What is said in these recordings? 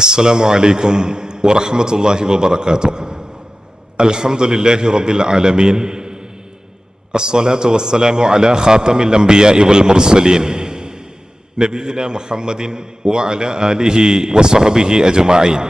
السلام عليكم ورحمة الله وبركاته الحمد لله رب العالمين الصلاة والسلام على خاتم الأنبياء والمرسلين نبينا محمد وعلى آله وصحبه أجمعين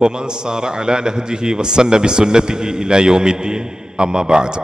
ومن سار على نهجه وسن بسنته إلى يوم الدين أما بعد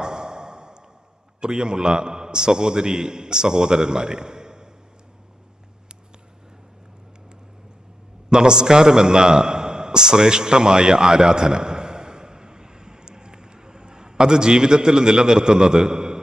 പ്രിയമുള്ള സഹോദരി സഹോദരന്മാരെ നമസ്കാരമെന്ന ശ്രേഷ്ഠമായ ആരാധന. അത് ജീവിതത്തിൽ നിലനിർത്തുന്നത്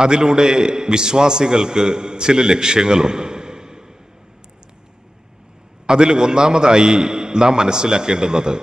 അതിലൂടെ വിശ്വാസികൾക്ക് ചില ലക്ഷ്യങ്ങളുണ്ട്. അതിൽ ഒന്നാമതായി നാം മനസ്സിലാക്കേണ്ടുന്നത്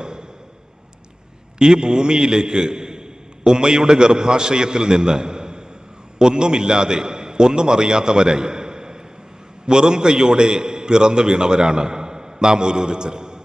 ഈ ഭൂമിയിലേക്ക് ഉമ്മയുടെ ഗർഭാശയത്തിൽ നിന്ന് ഒന്നുമില്ലാതെ ഒന്നും അറിയാത്തവരായി വെറും കൈയോടെ പിറന്നു വീണവരാണ് നാം ഓരോരുത്തരും.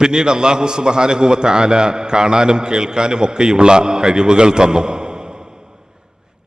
പിന്നീട് അള്ളാഹു സുബാനുഭൂവത്ത ആല കാണാനും കേൾക്കാനും ഒക്കെയുള്ള കഴിവുകൾ തന്നു.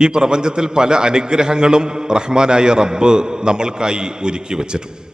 ഈ പ്രപഞ്ചത്തിൽ പല അനുഗ്രഹങ്ങളും റഹ്മാനായ റബ്ബ് നമ്മൾക്കായി ഒരുക്കി വച്ചിട്ടുണ്ട്.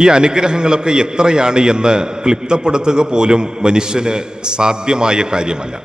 ഈ അനുഗ്രഹങ്ങളൊക്കെ എത്രയാണ് എന്ന് ക്ലിപ്തപ്പെടുത്തുക പോലും മനുഷ്യന് സാധ്യമായ കാര്യമല്ല.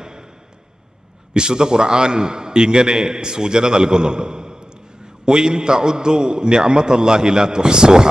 വിശുദ്ധ ഖുർആൻ ഇങ്ങനെ സൂചന നൽകുന്നുണ്ട്. "വഇൻ തഉദ്ദു ലാ തുഹ്സുഹ."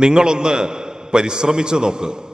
നിങ്ങളൊന്ന് പരിശ്രമിച്ചു നോക്ക്.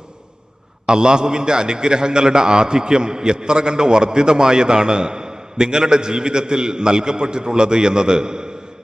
അള്ളാഹുവിന്റെ അനുഗ്രഹങ്ങളുടെ ആധിക്യം എത്ര കണ്ട് വർദ്ധിതമായതാണ് നിങ്ങളുടെ ജീവിതത്തിൽ നൽകപ്പെട്ടിട്ടുള്ളത് എന്നത്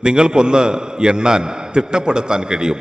നിങ്ങൾക്കൊന്ന് എണ്ണാൻ തിട്ടപ്പെടുത്താൻ കഴിയും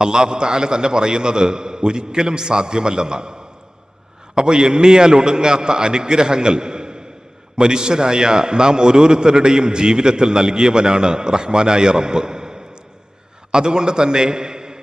അള്ളാഹു താല തന്നെ പറയുന്നത് ഒരിക്കലും സാധ്യമല്ലെന്നാണ്. അപ്പോൾ എണ്ണിയാൽ ഒടുങ്ങാത്ത അനുഗ്രഹങ്ങൾ മനുഷ്യരായ നാം ഓരോരുത്തരുടെയും ജീവിതത്തിൽ നൽകിയവനാണ് റഹ്മാനായ റബ്ബ്. അതുകൊണ്ട് തന്നെ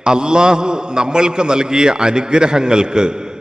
അള്ളാഹു നമ്മൾക്ക് നൽകിയ അനുഗ്രഹങ്ങൾക്ക്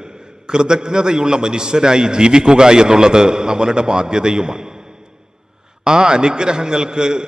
കൃതജ്ഞതയുള്ള മനുഷ്യരായി ജീവിക്കുക എന്നുള്ളത് നമ്മളുടെ ബാധ്യതയുമാണ്. ആ അനുഗ്രഹങ്ങൾക്ക്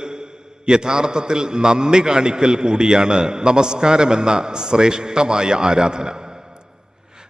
യഥാർത്ഥത്തിൽ നന്ദി കാണിക്കൽ കൂടിയാണ് നമസ്കാരം എന്ന ശ്രേഷ്ഠമായ ആരാധന.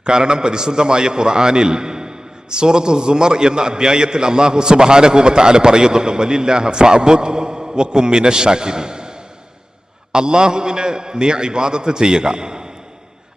കാരണം പരിശുദ്ധമായ ഖുർആനിൽ സൂറത്തു സുമർ എന്ന അധ്യായത്തിൽ അള്ളാഹു സുബാനഹൂബത്ത് ആല പറയുന്നുണ്ട് അള്ളാഹുവിന് നീ ഇബാദത്ത് ചെയ്യുക.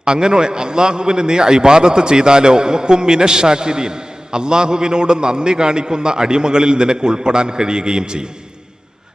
അങ്ങനെ അള്ളാഹുവിന് നീ ഇബാദത്ത് ചെയ്താലോ? വക്കും മിനശ് ശാകിരീൻ അള്ളാഹുവിനോട് നന്ദി കാണിക്കുന്ന അടിമകളിൽ നിനക്ക് ഉൾപ്പെടാൻ കഴിയുകയും ചെയ്യും.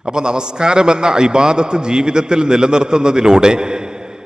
അപ്പൊ നമസ്കാരം എന്ന ഇബാദത്ത് ജീവിതത്തിൽ നിലനിർത്തുന്നതിലൂടെ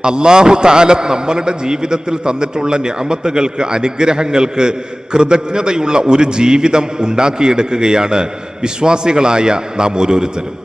അള്ളാഹു താല നമ്മളുടെ ജീവിതത്തിൽ തന്നിട്ടുള്ള ഞാമത്തുകൾക്ക് അനുഗ്രഹങ്ങൾക്ക് കൃതജ്ഞതയുള്ള ഒരു ജീവിതം ഉണ്ടാക്കിയെടുക്കുകയാണ് വിശ്വാസികളായ നാം ഓരോരുത്തരും.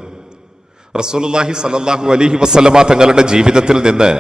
റസൂലുള്ളാഹി സലല്ലാഹു അലഹി വസ്ലമ തങ്ങളുടെ ജീവിതത്തിൽ നിന്ന്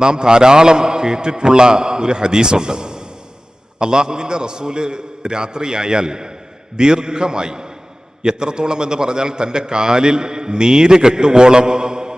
നാം ധാരാളം കേട്ടിട്ടുള്ള ഒരു ഹദീസുണ്ട്. അള്ളാഹുവിന്റെ റസൂൽ രാത്രിയായാൽ ദീർഘമായി എത്രത്തോളം എന്ന് പറഞ്ഞാൽ തന്റെ കാലിൽ നീര് കെട്ടുവോളം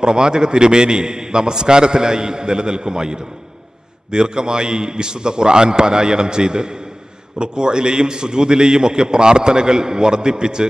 പ്രവാചക തിരുമേനി നമസ്കാരത്തിലായി നിലനിൽക്കുമായിരുന്നു. ദീർഘമായി വിശുദ്ധ ഖുർആൻ പാരായണം ചെയ്ത് റുക്കുവയിലെയും സുജൂദിലെയും ഒക്കെ പ്രാർത്ഥനകൾ വർദ്ധിപ്പിച്ച്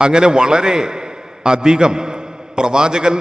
അങ്ങനെ വളരെ അധികം പ്രവാചകൻ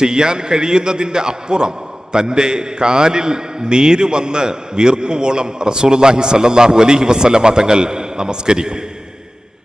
ചെയ്യാൻ കഴിയുന്നതിന്റെ അപ്പുറം തന്റെ കാലിൽ നീര് വന്ന് വീർക്കുവോളം റസൂലുള്ളാഹി സല്ലാഹു അലഹി വസ്ലമ തങ്ങൾ നമസ്കരിക്കും.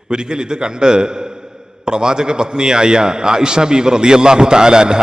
ഒരിക്കൽ ഇത് കണ്ട് പ്രവാചക പത്നിയായ ആയിഷ ബീവർ റളിയല്ലാഹു തആല അൻഹ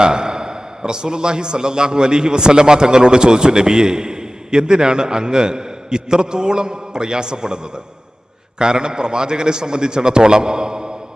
റസൂലുള്ളാഹി സല്ലല്ലാഹു അലൈഹി വസല്ലമ തങ്ങളോട് ചോദിച്ചു നബിയെ എന്തിനാണ് അങ്ങ് ഇത്രത്തോളം പ്രയാസപ്പെടുന്നത്? കാരണം പ്രവാചകനെ സംബന്ധിച്ചിടത്തോളം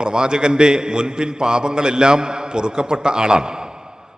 പ്രവാചകന്റെ മുൻപിൻ പാപങ്ങളെല്ലാം പൊറുക്കപ്പെട്ട ആളാണ്.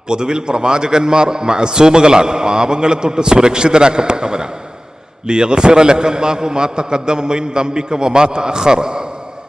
പൊതുവിൽ പ്രവാചകന്മാർ മസൂമുകളാണ് പാപങ്ങളെ തൊട്ട് സുരക്ഷിതരാക്കപ്പെട്ടവരാണ്.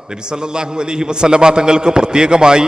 ലിയഗ്ഫിറ അലഹി മാ തഖദ്ദമ മിൻ ദംബിക വമാ തഅഖറ നബി സല്ലല്ലാഹു അലൈഹി വസല്ലമ തങ്ങൾക്ക് പ്രത്യേകമായി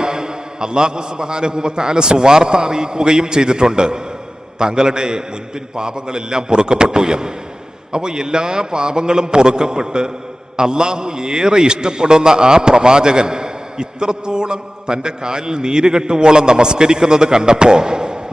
അള്ളാഹു സുബാനഹുബത്താല സുവാർത്ത അറിയിക്കുകയും ചെയ്തിട്ടുണ്ട്. തങ്ങളുടെ മുൻപിൻ പാപങ്ങളെല്ലാം പൊറുക്കപ്പെട്ടു എന്ന്. അപ്പോൾ എല്ലാ പാപങ്ങളും പൊറുക്കപ്പെട്ട് അള്ളാഹു ഏറെ ഇഷ്ടപ്പെടുന്ന ആ പ്രവാചകൻ ഇത്രത്തോളം തന്റെ കാലിൽ നീര് കെട്ടുവോളം നമസ്കരിക്കുന്നത് കണ്ടപ്പോൾ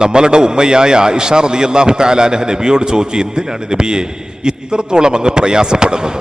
നമ്മളുടെ ഉമ്മയായ ആയിഷ റളിയല്ലാഹു താലാനഹ നബിയോട് ചോദിച്ചു എന്തിനാണ് നബിയെ ഇത്രത്തോളം അങ്ങ് പ്രയാസപ്പെടുന്നത്?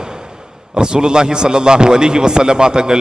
റസൂലുള്ളാഹി സല്ലല്ലാഹു അലൈഹി വസല്ലമ തങ്ങൾ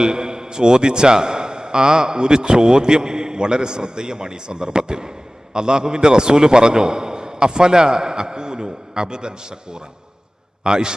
ചോദിച്ച ആ ഒരു ചോദ്യം വളരെ ശ്രദ്ധേയമാണ് ഈ സന്ദർഭത്തിൽ. അള്ളാഹുവിന്റെ റസൂൽ പറഞ്ഞു അഫല അകൂനു അബദൻ ഷക്കൂറ ആയിഷ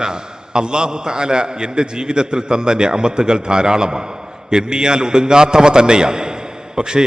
അള്ളാഹു താല എന്റെ ജീവിതത്തിൽ തന്ന ഞാമത്തുകൾ ധാരാളമാണ്. എണ്ണിയാൽ ഒടുങ്ങാത്തവ തന്നെയാണ്. പക്ഷേ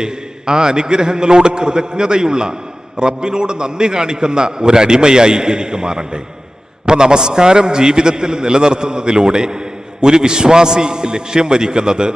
ആ അനുഗ്രഹങ്ങളോട് കൃതജ്ഞതയുള്ള റബ്ബിനോട് നന്ദി കാണിക്കുന്ന ഒരടിമയായി എനിക്ക് മാറണ്ടേ? അപ്പൊ നമസ്കാരം ജീവിതത്തിൽ നിലനിർത്തുന്നതിലൂടെ ഒരു വിശ്വാസി ലക്ഷ്യം വരിക്കുന്നത്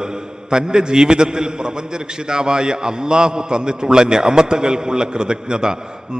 തന്റെ ജീവിതത്തിൽ പ്രപഞ്ചരക്ഷിതാവായ അള്ളാഹു തന്നിട്ടുള്ള ഞാമത്തുകൾക്കുള്ള കൃതജ്ഞത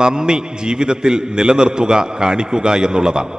നന്ദി ജീവിതത്തിൽ നിലനിർത്തുക കാണിക്കുക എന്നുള്ളതാണ്.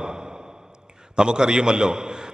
നമുക്കറിയുമല്ലോ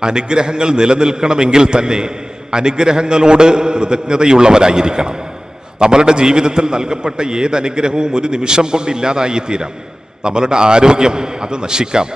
അനുഗ്രഹങ്ങൾ നിലനിൽക്കണമെങ്കിൽ തന്നെ അനുഗ്രഹങ്ങളോട് കൃതജ്ഞതയുള്ളവരായിരിക്കണം. നമ്മളുടെ ജീവിതത്തിൽ നൽകപ്പെട്ട ഏത് അനുഗ്രഹവും ഒരു നിമിഷം കൊണ്ട് ഇല്ലാതായി തീരാം നമ്മളുടെ ആരോഗ്യം അത് നശിക്കാം.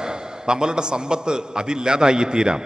നമ്മളുടെ സമ്പത്ത് അതില്ലാതായി തീരാം.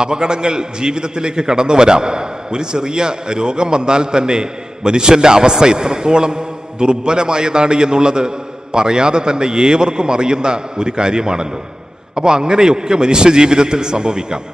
അപകടങ്ങൾ ജീവിതത്തിലേക്ക് കടന്നു വരാം. ഒരു ചെറിയ രോഗം വന്നാൽ തന്നെ മനുഷ്യന്റെ അവസ്ഥ എത്രത്തോളം ദുർബലമായതാണ് എന്നുള്ളത് പറയാതെ തന്നെ ഏവർക്കും അറിയുന്ന ഒരു കാര്യമാണല്ലോ. അപ്പോൾ അങ്ങനെയൊക്കെ മനുഷ്യ ജീവിതത്തിൽ സംഭവിക്കാം.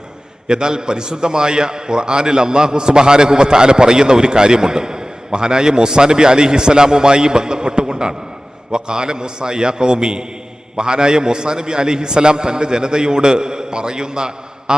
എന്നാൽ പരിശുദ്ധമായ ഖുർആാനിൽ അള്ളാഹു സുബഹാനഹുബത്താല പറയുന്ന ഒരു കാര്യമുണ്ട്. മഹാനായ മൂസാ നബി അലിഹിസ്സലാമുമായി ബന്ധപ്പെട്ടുകൊണ്ടാണ്. വക്കാല മൂസ യാ കൗമി മഹാനായ മൊസാ നബി അലിഹിസ്സലാം തന്റെ ജനതയോട് പറയുന്ന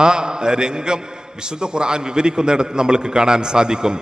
ആ രംഗം വിശുദ്ധ ഖുർആൻ വിവരിക്കുന്നിടത്ത് നമ്മൾക്ക് കാണാൻ സാധിക്കും.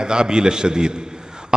അദാബി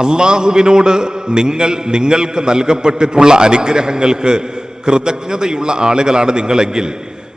അള്ളാഹുവിനോട് നിങ്ങൾ നിങ്ങൾക്ക് നൽകപ്പെട്ടിട്ടുള്ള അനുഗ്രഹങ്ങൾക്ക് കൃതജ്ഞതയുള്ള ആളുകളാണ് നിങ്ങളെങ്കിൽ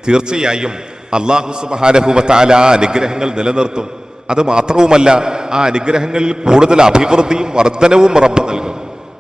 തീർച്ചയായും അള്ളാഹു സുബാനഹുബത്താല അനുഗ്രഹങ്ങൾ നിലനിർത്തും. അത് മാത്രവുമല്ല ആ അനുഗ്രഹങ്ങളിൽ കൂടുതൽ അഭിവൃദ്ധിയും വർധനവും റബ്ബ് നൽകും.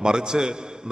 മറിച്ച്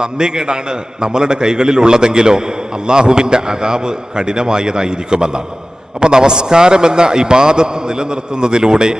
നന്ദികേടാണ് നമ്മളുടെ കൈകളിൽ ഉള്ളതെങ്കിലോ അള്ളാഹുവിന്റെ അതാവ് കഠിനമായതായിരിക്കുമെന്നാണ്. അപ്പൊ നമസ്കാരം എന്ന ഇബാദത്ത് നിലനിർത്തുന്നതിലൂടെ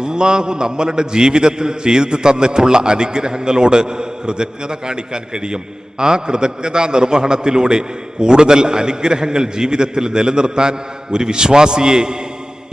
അള്ളാഹു നമ്മളുടെ ജീവിതത്തിൽ ചെയ്തു തന്നിട്ടുള്ള അനുഗ്രഹങ്ങളോട് കൃതജ്ഞത കാണിക്കാൻ കഴിയും. ആ കൃതജ്ഞതാ നിർവഹണത്തിലൂടെ കൂടുതൽ അനുഗ്രഹങ്ങൾ ജീവിതത്തിൽ നിലനിർത്താൻ ഒരു വിശ്വാസിയെ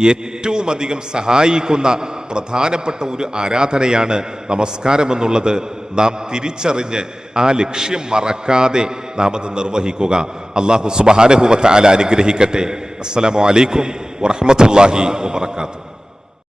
ഏറ്റവും അധികം സഹായിക്കുന്ന പ്രധാനപ്പെട്ട ഒരു ആരാധനയാണ് നമസ്കാരം എന്നുള്ളത് നാം തിരിച്ചറിഞ്ഞ് ആ ലക്ഷ്യം മറക്കാതെ നാം അത് നിർവഹിക്കുക. അള്ളാഹു സുബാനഹുവത്ത ആല അനുഗ്രഹിക്കട്ടെ. അസ്സലാമു അലൈക്കും വറഹമത്തല്ലാഹി വബർക്കാത്തു